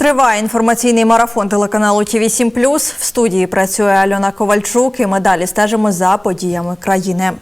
Триває інформаційний марафон телеканалу ТВ 7 В студії працює Альона Ковальчук і ми далі стежимо за подіями країни.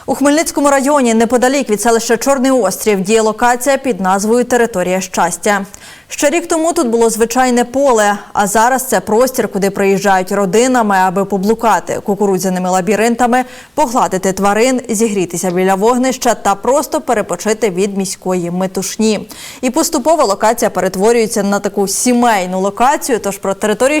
У Хмельницькому районі неподалік від селища Чорний Острів діє локація під назвою Територія щастя. Ще рік тому тут було звичайне поле, а зараз це простір, куди приїжджають родинами, аби поблукати кукурудзяними лабіринтами, погладити тварин, зігрітися біля вогнища та просто перепочити від міської метушні. І поступово локація перетворюється на таку сімейну локацію. Тож про територію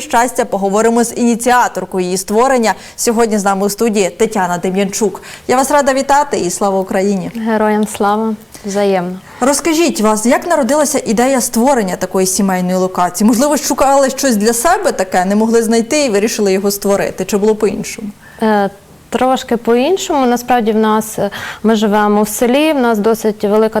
щастя поговоримо з ініціаторкою її створення. Сьогодні з нами у студії Тетяна Дем'янчук. Я вас рада вітати і слава Україні! Героям слава взаємно. Розкажіть вас, як народилася ідея створення такої сімейної локації? Можливо, шукали щось для себе таке, не могли знайти і вирішили його створити? Чи було по-іншому? Е, Трошки по-іншому. Насправді в нас е, ми живемо в селі, в нас досить велика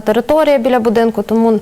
територія біля будинку, тому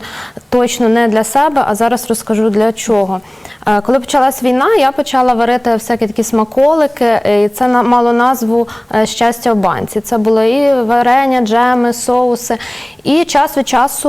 точно не для себе, а зараз розкажу для чого. Е, Коли почалась війна, я почала варити всякі такі смаколики, е, і це мало назву щастя в банці. Це було і варення, джеми, соуси. І час від часу,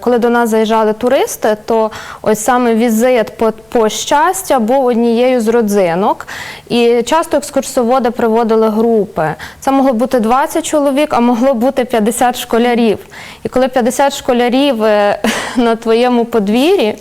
коли до нас заїжджали туристи, то ось саме візит по, по щастя був однією з родзинок. І часто екскурсоводи приводили групи. Це могло бути 20 чоловік, а могло бути 50 школярів. І коли 50 школярів е, на твоєму подвір'ї.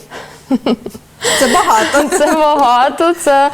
Це багато. Це багато, це,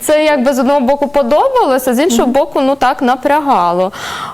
це якби з одного боку подобалося, з іншого боку, ну так напрягало.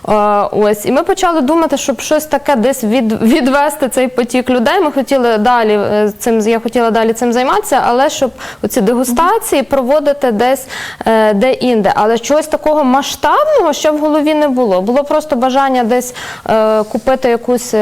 Е, ось. І ми почали думати, щоб щось таке десь від, відвести цей потік людей. Ми хотіли далі е, цим, я хотіла далі цим займатися, але щоб оці дегустації проводити десь е, де-інде. Але чогось такого масштабного ще в голові не було. Було просто бажання десь е, купити якусь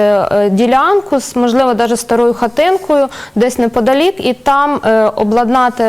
ділянку, з, можливо, навіть старою хатинкою, десь неподалік, і там е, обладнати.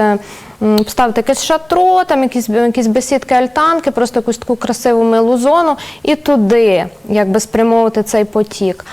м, Поставити якесь шатро, там якісь, якісь бесідки, альтанки, просто якусь таку красиву милу зону і туди якби спрямовувати цей потік.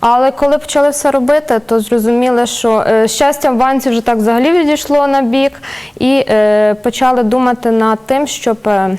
Але коли почали все робити, то зрозуміли, що е, щастя в банці вже так взагалі відійшло на бік, і е, почали думати над тим, щоб. е,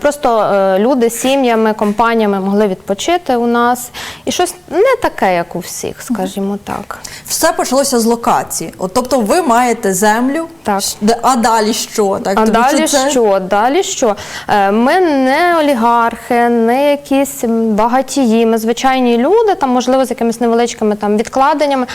Просто е, люди сім'ями, компаніями могли відпочити у нас. І щось не таке, як у всіх, скажімо так. Все почалося з локації. От, тобто ви маєте землю, Так. а далі що? Так? А далі це- що? Далі що? Е, Ми не олігархи, не якісь багатії, ми звичайні люди, там, можливо, з якимись невеличкими там, відкладеннями.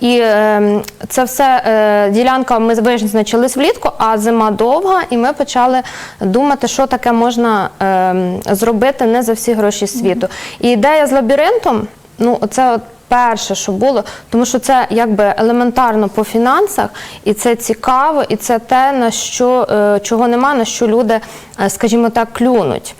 І е, це все е, ділянка ми визначились влітку, а зима довга, і ми почали думати, що таке можна е, зробити не за всі гроші світу. І ідея з лабіринтом, ну, це от перше, що було, тому що це якби елементарно по фінансах, і це цікаво, і це те, на що е, чого нема, на що люди, е, скажімо так, клюнуть.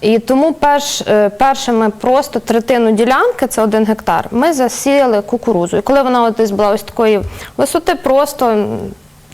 І тому перш, е, перше ми просто третину ділянки, це один гектар, ми засіяли кукурузу. І коли вона десь була ось такої висоти, просто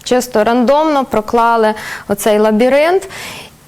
чисто рандомно проклали оцей лабіринт.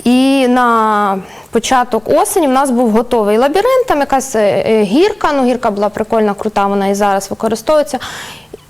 І на початок осені в нас був готовий лабіринт, там якась е, е, гірка, ну гірка була прикольна, крута, вона і зараз використовується.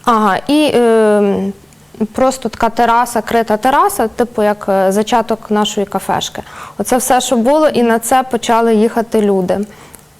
Ага, і е, просто така тераса, крита тераса, типу як е, зачаток нашої кафешки. Оце все, що було, і на це почали їхати люди.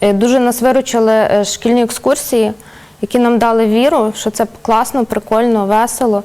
Дуже нас виручили шкільні екскурсії, які нам дали віру, що це класно, прикольно, весело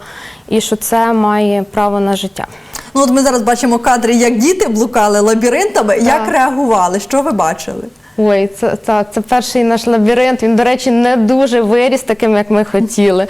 і що це має право на життя. Ну, от ми зараз бачимо кадри, як діти блукали лабіринтами. Як реагували? Що ви бачили? Ой, це, це, це перший наш лабіринт. Він, до речі, не дуже виріс таким, як ми хотіли.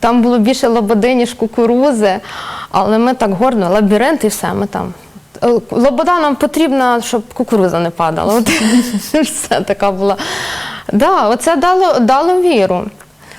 Там було більше лободи, ніж кукурузи, але ми так гордо, лабіринт і все. Ми там. Лобода нам потрібна, щоб кукуруза не падала. От все така була. Да, оце дало, дало віру.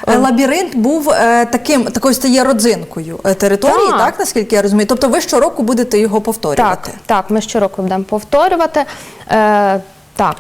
Е, Лабіринт був е, таким, такою стає родзинкою е, території, так. Так. наскільки я розумію. Тобто ви щороку будете його повторювати. Так, так, ми щороку будемо повторювати. Е, так,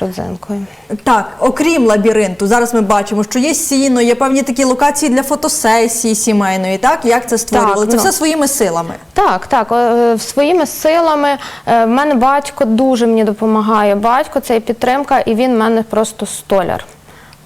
родзинкою. Так, окрім лабіринту, зараз ми бачимо, що є сіно, є певні такі локації для фотосесії сімейної. Так, як це створювали? це ну. все своїми силами. Так, так, е, своїми силами. В мене батько дуже мені допомагає. Батько це і підтримка, і він в мене просто столяр.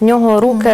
В нього руки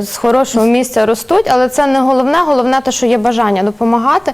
з хорошого місця ростуть, але це не головне. Головне те, що є бажання допомагати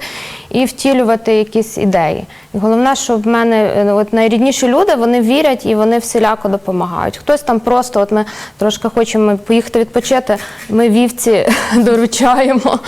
і втілювати якісь ідеї. І головне, що в мене е, от найрідніші люди вони вірять і вони всіляко допомагають. Хтось там просто, от ми трошки хочемо поїхати відпочити. Ми вівці доручаємо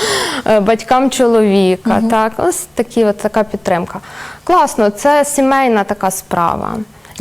е, батькам чоловіка. Так, ось такі, от така підтримка. Класно, це сімейна така справа.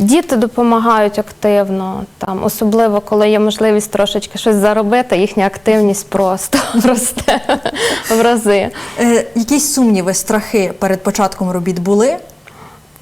Діти допомагають активно, там, особливо коли є можливість трошечки щось заробити, їхня активність просто росте в рази. Е, якісь сумніви, страхи перед початком робіт були?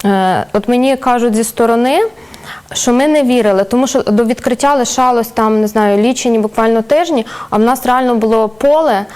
Е, От мені кажуть зі сторони, що ми не вірили, тому що до відкриття лишалось там, не знаю, лічені буквально тижні, а в нас реально було поле,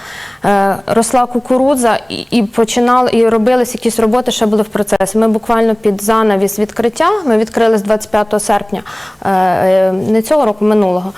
е, росла кукурудза, і, і починали, і робились якісь роботи, ще були в процесі. Ми буквально під занавіс відкриття, ми відкрили з 25 серпня, е, е, не цього року, минулого.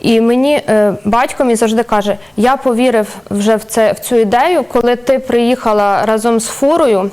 І мені батько мій завжди каже: я повірив вже в це в цю ідею, коли ти приїхала разом з фурою,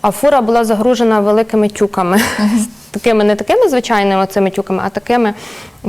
а фура була загружена великими тюками. Такими не такими звичайними цими тюками, а такими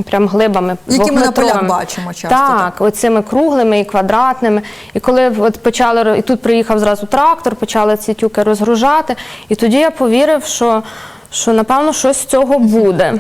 прям глибами. Які ми на полях бачимо часто, Так, оцими круглими і квадратними. І коли от почали і тут приїхав зразу трактор, почали ці тюки розгружати. І тоді я повірив, що, що напевно щось з цього буде.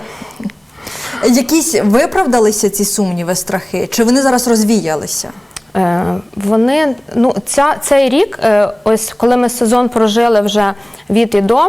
Якісь виправдалися ці сумніви, страхи? Чи вони зараз розвіялися? Е, Вони ну ця цей рік, е, ось коли ми сезон прожили вже від і до,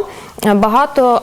е, багато.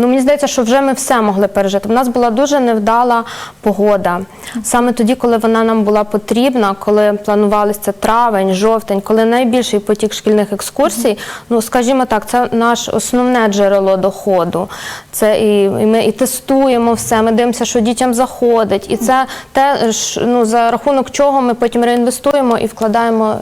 Ну, мені здається, що вже ми все могли пережити. У нас була дуже невдала погода. Саме тоді, коли вона нам була потрібна, коли планувалися травень, жовтень, коли найбільший потік шкільних екскурсій, ну скажімо так, це наше основне джерело доходу. Це і, і ми і тестуємо все, ми дивимося, що дітям заходить. І це те, ну, за рахунок чого ми потім реінвестуємо і вкладаємо,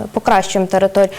покращуємо територію.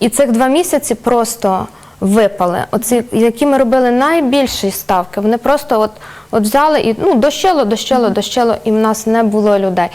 І цих два місяці просто випали. Оці, які ми робили найбільші ставки, вони просто от, от взяли і ну, дощило, дощило, дощило, і в нас не було людей.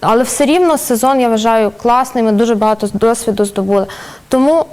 Але все рівно сезон я вважаю класний, ми дуже багато досвіду здобули. Тому е,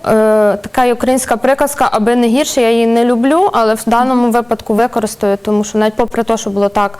така є українська приказка, аби не гірше, я її не люблю, але в даному випадку використаю, тому що навіть попри те, що було так,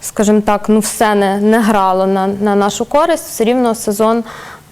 скажімо так, ну все не, не грало на, на нашу користь, все рівно сезон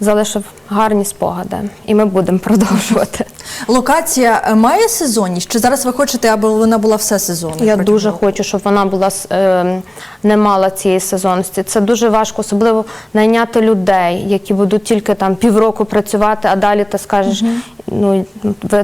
залишив гарні спогади, і ми будемо продовжувати. Локація е, має сезонність? Чи зараз ви хочете, аби вона була все сезонною? Я протягом дуже хочу, щоб вона була е, не мала цієї сезонності. Це дуже важко, особливо найняти людей, які будуть тільки там півроку працювати, а далі ти скажеш, ну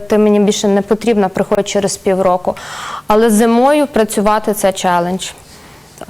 ти мені більше не потрібна, приходь через півроку. Але зимою працювати це челендж.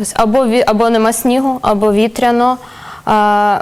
Ось або ві- або нема снігу, або вітряно.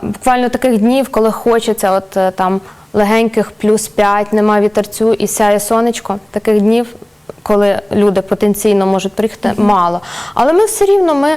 Буквально таких днів, коли хочеться, от е, там легеньких плюс 5, нема вітерцю і сяє сонечко. Таких днів, коли люди потенційно можуть приїхати, мало. Але ми все рівно ми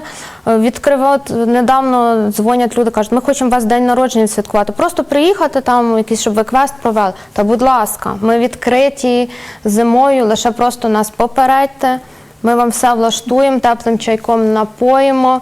відкриваємо. Недавно дзвонять люди, кажуть, ми хочемо вас день народження святкувати. Просто приїхати там, якийсь, щоб ви квест провели. Та будь ласка, ми відкриті зимою, лише просто нас попередьте. Ми вам все влаштуємо, теплим чайком напоїмо.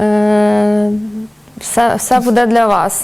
Е, все, все буде для вас.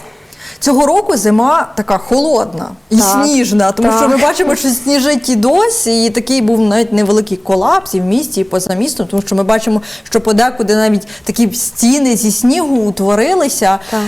Цього року зима така холодна і Так, сніжна, тому так. що ми бачимо, що сніжить і досі, і такий був навіть невеликий колапс і в місті, і поза містом, тому що ми бачимо, що подекуди навіть такі стіни зі снігу утворилися. Так.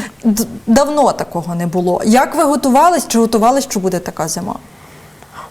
Давно такого не було. Як ви готувались? Чи готувались, що буде така зима?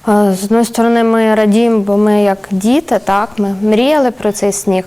Е, З одної сторони, ми радіємо, бо ми як діти, так, ми мріяли про цей сніг.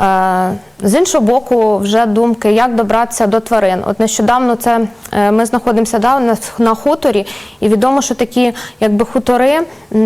Е, З іншого боку, вже думки, як добратися до тварин. От нещодавно це е, ми знаходимося да, на, хуторі, і відомо, що такі якби хутори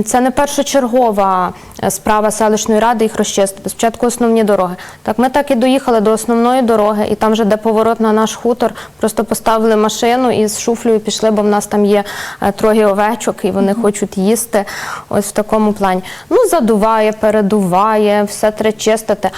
це не першочергова справа селищної ради їх розчистити. Спочатку основні дороги. Так, ми так і доїхали до основної дороги, і там вже де поворот на наш хутор, просто поставили машину і з шуфлею пішли, бо в нас там є е, троє овечок, і вони хочуть їсти. Ось в такому плані. Ну, задуває, передуває, все треба чистити.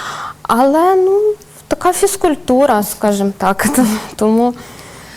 Але ну, така фізкультура, скажімо так. Тому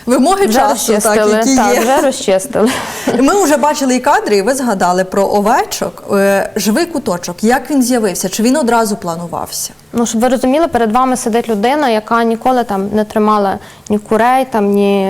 Вимоги вже часу, так, розчистили. які Так, є. вже розчистили. Ми вже бачили і кадри, і ви згадали про овечок. Е, Живий куточок. Як він з'явився? Чи він одразу планувався? Ну, щоб ви розуміли, перед вами сидить людина, яка ніколи там не тримала ні курей, там, ні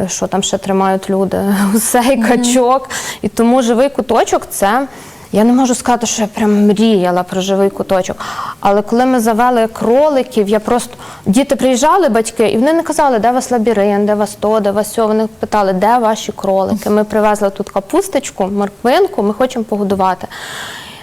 е, що там ще тримають люди, гусей, качок. І тому живий куточок це Я не можу сказати, що я прям мріяла про живий куточок. Але коли ми завели кроликів, я просто діти приїжджали, батьки, і вони не казали, де вас лабіринт, де вас то, де вас сьо. Вони питали, де ваші кролики. Ми привезли тут капусточку, морквинку, ми хочемо погодувати.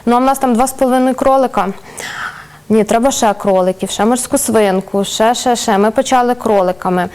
Ну, а в нас там два з половиною кролика. Ні, треба ще кроликів, ще морську свинку, ще, ще, ще. Ми почали кроликами.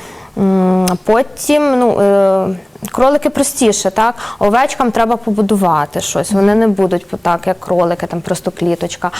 Потім ну, е, кролики простіше, так? Овечкам треба побудувати щось. Вони не будуть так, як кролики, там просто кліточка.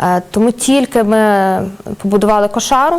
Е, Тому тільки ми побудували кошару.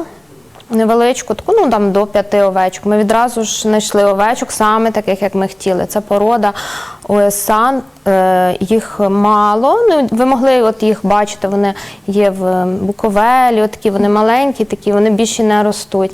Невеличку, таку, ну там до п'яти овечок. Ми відразу ж знайшли овечок саме таких, як ми хотіли. Це порода ОСАН, е, їх мало. Ну, ви могли от їх бачити, вони є в Буковелі, от такі вони маленькі, такі, вони більше не ростуть.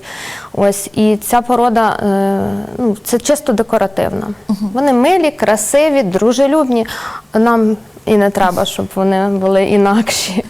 Ось, і ця порода е, ну, це чисто декоративна. Вони милі, красиві, дружелюбні. Нам і не треба, щоб вони були інакші.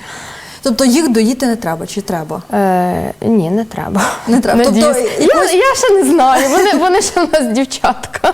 Тобто їх доїти не треба, чи треба? Е, ні, не треба. Не треба. Тобто якось- я, я ще не знаю. Вони, вони ще в нас дівчатка.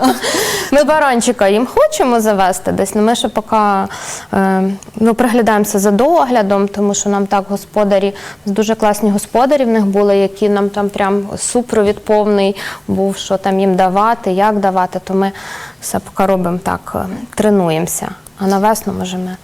Ми баранчика їм хочемо завести десь, але ми ще поки е, ну, приглядаємося за доглядом, тому що нам так господарі, дуже класні господарі в них були, які нам там прям супровід повний був, що там їм давати, як давати, то ми все поки робимо так, е, тренуємося. А на весну може ми ба-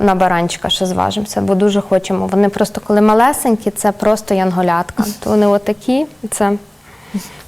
на баранчика ще зважимося, бо дуже хочемо. Вони просто коли малесенькі, це просто янголятка. То вони отакі, і це,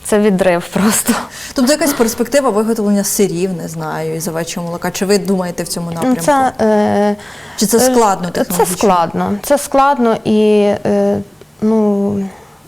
це відрив просто. Тобто якась перспектива виготовлення сирів, не знаю, із овечого молока. Чи ви думаєте в цьому напрямку? Це, е, Чи це складно Це складно. Це складно і е, ну,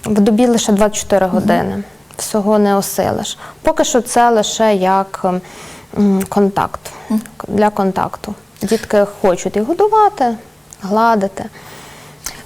в добі лише 24 години. Всього не осилиш. Поки що це лише як контакт для контакту. Дітки хочуть їх годувати, гладити.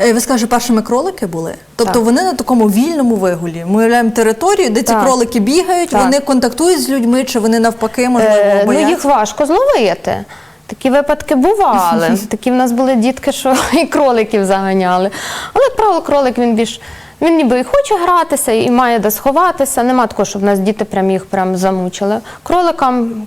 Е, Ви скажете, першими кролики були? Тобто Так. вони на такому вільному вигулі. Ми уявляємо територію, де ці Так. кролики бігають, Так. вони контактують з людьми, чи вони навпаки, можливо, Е, ну, їх важко зловити. Такі випадки бували. Такі в нас були дітки, що і кроликів заганяли. Але, як правило, кролик він більш. Він ніби і хоче гратися, і має де сховатися. Нема такого, щоб в нас діти прям їх прям замучили. Кроликам,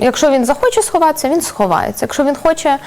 якщо він захоче сховатися, він сховається. Якщо він хоче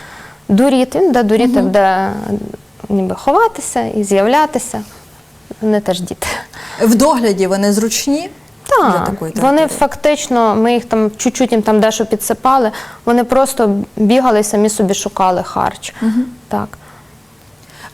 дуріти, він де дуріти, де ніби ховатися і з'являтися. Вони теж діти. В догляді вони зручні? Так, вони фактично, ми їх там чуть-чуть їм там дещо підсипали, вони просто бігали і самі собі шукали харч. Так.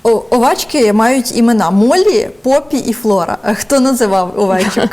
О, овечки мають імена Молі, Попі і Флора. Хто називав овечок?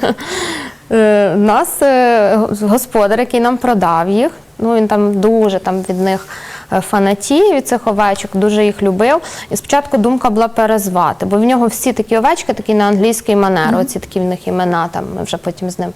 Е, нас е, господар, який нам продав їх, ну він там дуже там від них е, фанатів від цих овечок, дуже їх любив. І спочатку думка була перезвати, бо в нього всі такі овечки, такі на англійський манер, оці такі в них імена, там ми вже потім з ним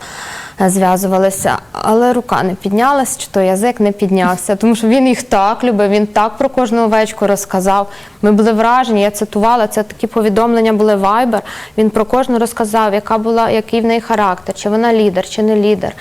зв'язувалися. Але рука не піднялась, чи то язик не піднявся, тому що він їх так любив, він так про кожну овечку розказав. Ми були вражені, я цитувала, це такі повідомлення були Viber. Він про кожну розказав, яка була, який в неї характер, чи вона лідер, чи не лідер.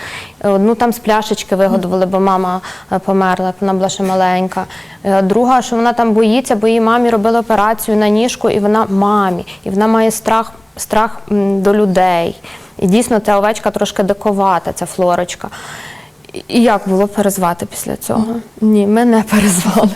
Е, Одну там з пляшечки вигодували, бо мама е, померла, вона була ще маленька. Е, Друга, що вона там боїться, бо її мамі робили операцію на ніжку, і вона мамі, і вона має страх, страх до людей. І дійсно ця овечка трошки диковата, ця флорочка. І як було перезвати після цього? Ні, ми не перезвали.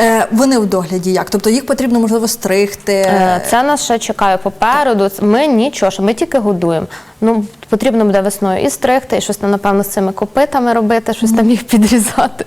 Е, Вони в догляді як? Тобто їх потрібно, можливо, стригти. Е, Це нас ще чекає попереду. Ми нічого, що ми тільки годуємо. Ну потрібно буде весною і стригти, і щось там, напевно з цими копитами робити, щось там їх підрізати.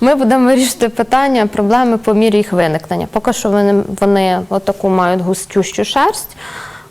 Ми будемо вирішити питання, проблеми по мірі їх виникнення. Поки що вони, вони отаку мають густющу шерсть.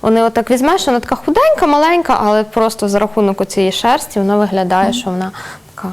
Вони отак візьмеш, вона така худенька, маленька, але просто за рахунок цієї шерсті вона виглядає, що вона така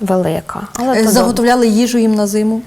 велика. Але Е. Заготовляли їжу їм на зиму.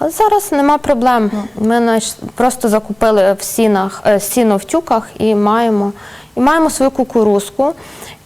Зараз нема проблем. Ми просто закупили в сінах, е, сіно в тюках і маємо, і маємо свою кукурузку,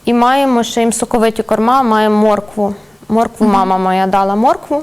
і маємо ще їм соковиті корма, маємо моркву. Моркву мама моя дала моркву.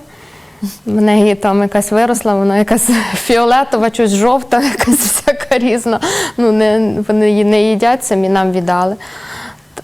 В неї там якась виросла, вона якась фіолетова, щось жовта, якась всяка різна. Ну, не, вони не їдять, самі нам віддали.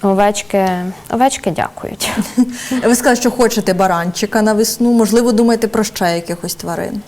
Овечки, овечки дякують. Ви сказали, що хочете баранчика на весну. Можливо, думаєте про ще якихось тварин.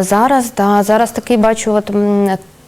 Зараз, да, зараз такий бачу от,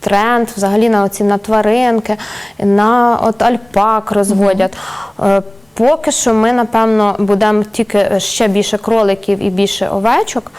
тренд взагалі на оці на тваринки, на от альпак розводять. Е, поки що ми, напевно, будемо тільки ще більше кроликів і більше овечок.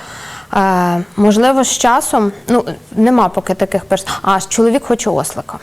Е, можливо, з часом, ну нема поки таких перс. А чоловік хоче ослика.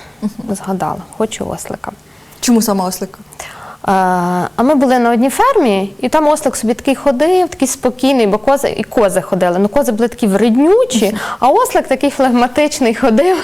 Згадала, хоче ослика. Чому саме ослик? А ми були на одній фермі, і там ослик собі такий ходив, такий спокійний, бо кози і кози ходили. Ну, кози були такі вреднючі, а ослик такий флегматичний ходив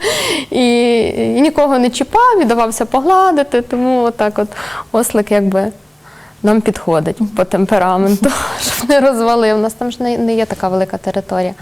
і, і нікого не чіпав, і давався погладити. Тому отак от ослик якби нам підходить по темпераменту, щоб не розвалив. У нас там ж не, не є така велика територія.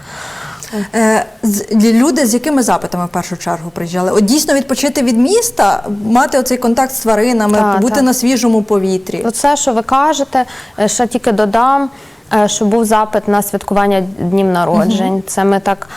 Е, люди з якими запитами в першу чергу приїжджали? От дійсно відпочити від міста, мати оцей контакт з тваринами, Так, побути так. на свіжому повітрі. Оце, що ви кажете, е, ще тільки додам, е, що був запит на святкування днів народжень. Це ми так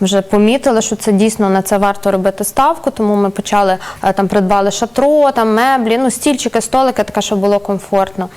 вже помітили, що це дійсно на це варто робити ставку, тому ми почали там придбали шатро, там меблі, ну стільчики, столики, таке, щоб було комфортно.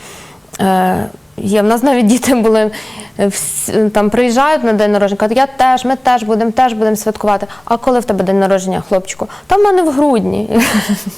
Е, Є, в нас навіть діти були е, там приїжджають на день народження, кажуть, я теж, ми теж будемо, теж будемо святкувати. А коли в тебе день народження, хлопчику? Та в мене в грудні.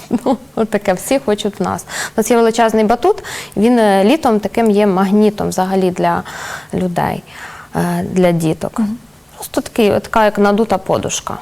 ну, таке, всі хочуть в нас. У нас є величезний батут, він е, літом таким є магнітом взагалі для людей, е, для діток. Просто такий, така як надута подушка.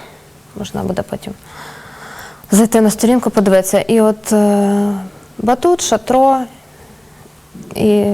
Можна буде потім зайти на сторінку, подивитися. І от е, батут, шатро і,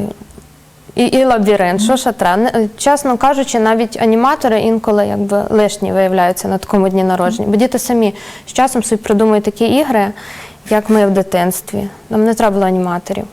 і, і лабіринт, що ще треба. Чесно кажучи, навіть аніматори інколи якби лишні виявляються на такому дні народження. Бо діти самі з часом собі придумують такі ігри, як ми в дитинстві. Нам не треба було аніматорів.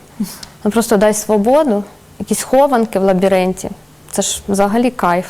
Нам просто дай свободу, якісь хованки в лабіринті. Це ж взагалі кайф.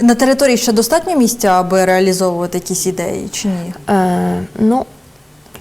На території ще достатньо місця, аби реалізовувати якісь ідеї чи ні? Е, ну,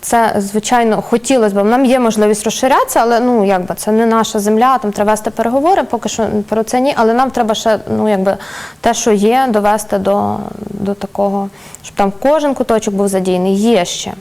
це, звичайно, хотілося б. Нам є можливість розширятися, але ну, якби, це не наша земля, там треба вести переговори, поки що про це ні. Але нам треба ще ну, якби, те, що є, довести до, до такого, щоб там кожен куточок був задіяний. Є ще.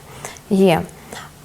Є.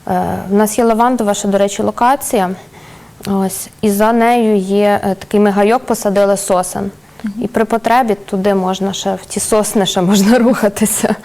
Е, в нас є лавандова, ще, до речі, локація. Ось, і за нею є е, такий ми гайок посадили сосен. І при потребі туди можна ще в ті сосни ще можна рухатися.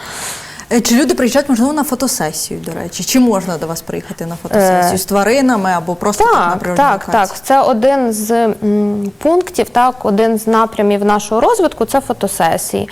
Е, Чи люди приїжджають, можливо, на фотосесію, до речі? Чи можна до вас приїхати на фотосесію Е, з тваринами або просто тут на Так, так, локації? так. Це один з м, пунктів, так, один з напрямів нашого розвитку це фотосесії.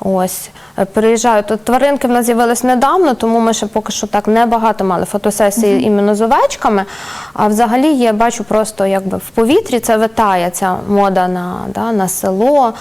Ось. Е, Приїжджають. От тваринки в нас з'явились недавно, тому ми ще поки що так небагато мали фотосесії іменно з овечками. А взагалі я бачу просто якби в повітрі це витає ця мода на, да, на село.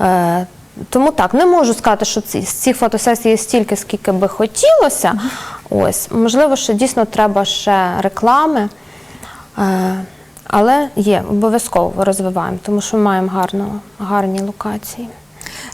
Е, тому так, не можу сказати, що ці, з цих фотосесій є стільки, скільки би хотілося. Ось, можливо, що дійсно треба ще реклами. Е, Але є, обов'язково розвиваємо, тому що маємо гарно, гарні локації.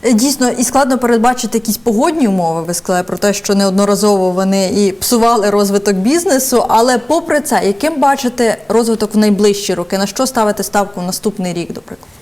Е, Дійсно, і складно передбачити якісь погодні умови. Ви сказали про те, що неодноразово вони і псували розвиток бізнесу. Але попри це, яким бачите розвиток в найближчі роки? На що ставити ставку в наступний рік, до прикладу?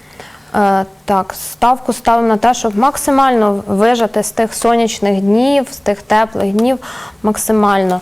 Е, Так, ставку ставимо на те, щоб максимально вижати з тих сонячних днів, з тих теплих днів, максимально.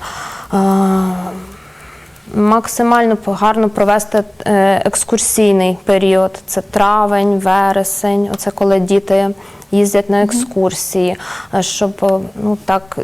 Максимально гарно провести е, екскурсійний період. Це травень, вересень, оце коли діти їздять на екскурсії, е, щоб е, ну так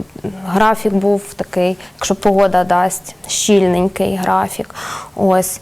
графік був такий, якщо погода дасть, щільненький графік. Ось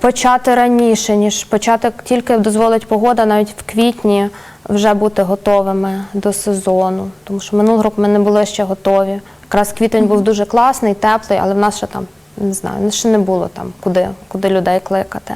почати раніше, ніж почати тільки дозволить погода, навіть в квітні вже бути готовими до сезону. Тому що минулого року ми не були ще готові. Якраз квітень був дуже класний, теплий, але в нас ще там не знаю, ще не було там куди, куди людей кликати.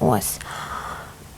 Ось.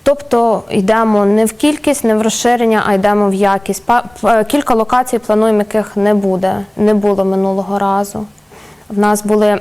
Тобто йдемо не в кількість, не в розширення, а йдемо в якість. Кілька локацій плануємо, яких не буде, не було минулого разу. В нас були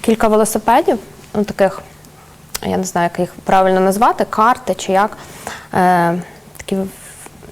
кілька велосипедів, ну, таких, я не знаю, як їх правильно назвати, карти чи як. Е, такі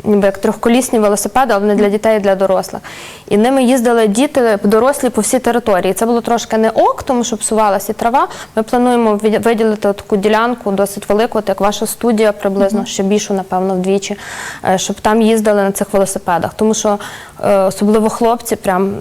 ніби як трьохколісні велосипеди, але не для дітей, а для дорослих. І ними їздили діти дорослі по всій території. Це було трошки не ок, тому що псувалася і трава. Ми плануємо виділити таку ділянку досить велику, от як ваша студія, приблизно ще більшу, напевно, вдвічі, е, щоб там їздили на цих велосипедах. Тому що е, особливо хлопці прям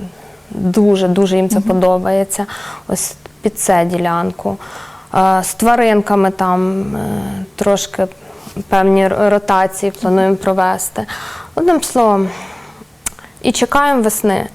дуже дуже їм це подобається. Ось під це ділянку. Е, З тваринками там трошки певні ротації плануємо провести. Одним словом, і чекаємо весни,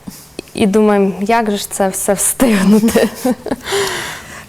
і думаємо, як же ж це все встигнути.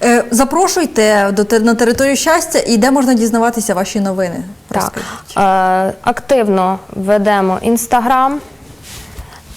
Е, запрошуйте до на територію щастя і де можна дізнаватися ваші новини. Так. Е, активно ведемо інстаграм,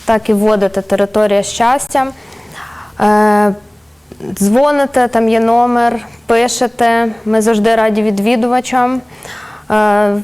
так і вводите територія щастя. Е, дзвоните, там є номер, пишете. Ми завжди раді відвідувачам,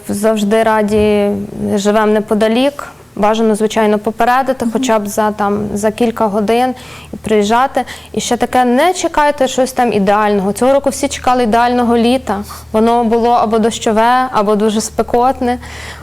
завжди раді живемо неподалік. Бажано, звичайно, попередити, хоча б за, там, за кілька годин і приїжджати. І ще таке, не чекайте щось там ідеального. Цього року всі чекали ідеального літа. Воно було або дощове, або дуже спекотне.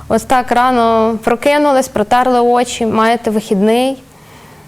Ось так рано прокинулись, протерли очі, маєте вихідний,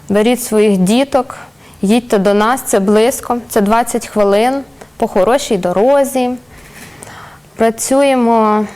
беріть своїх діток, їдьте до нас, це близько, це 20 хвилин по хорошій дорозі. Працюємо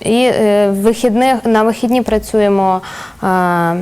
і е, вихідних, на вихідні працюємо, е,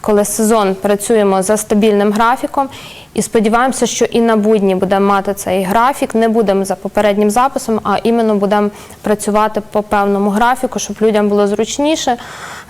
коли сезон працюємо за стабільним графіком. І сподіваємося, що і на будні будемо мати цей графік. Не будемо за попереднім записом, а іменно будемо працювати по певному графіку, щоб людям було зручніше,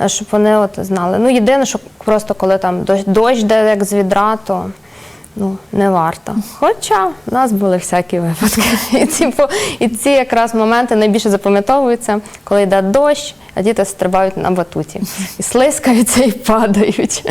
е, щоб вони от знали. Ну, єдине, що просто коли там дощ, йде як з відра, то ну, не варто. Хоча в нас були всякі випадки. І ці, і ці якраз моменти найбільше запам'ятовуються, коли йде дощ, а діти стрибають на батуті. І слискаються і падають.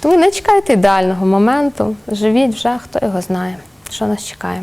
Тому не чекайте ідеального моменту. Живіть вже, хто його знає, що нас чекає.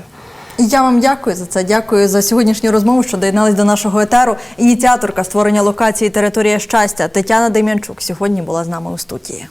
Я вам дякую за це. Дякую за сьогоднішню розмову, що доєднались до нашого етеру. Ініціаторка створення локації Територія щастя Тетяна Дем'янчук сьогодні була з нами у студії.